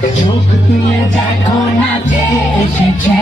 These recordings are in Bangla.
চোখ তুলে দেখো নাচে এসেছে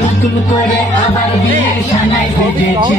নতুন করে আবার বিয়ে সানায় সেজেছে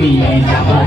নিয়ে যাবার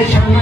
derecha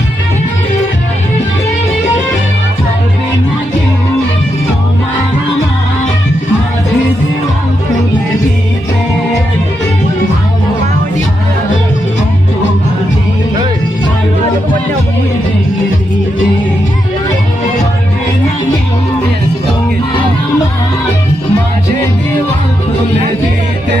মাঝে দিওয়াল তুলে দিতে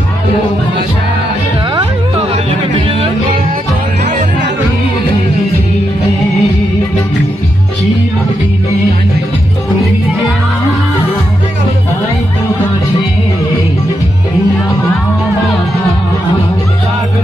ভালোবাসা।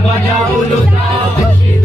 বাজাও লোটা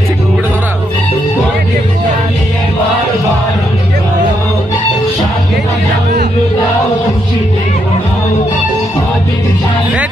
ঠিক ঘুরে ধরা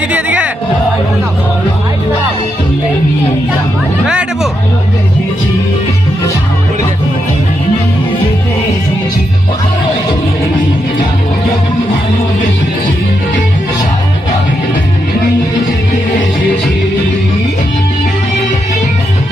দিদি এদিকে।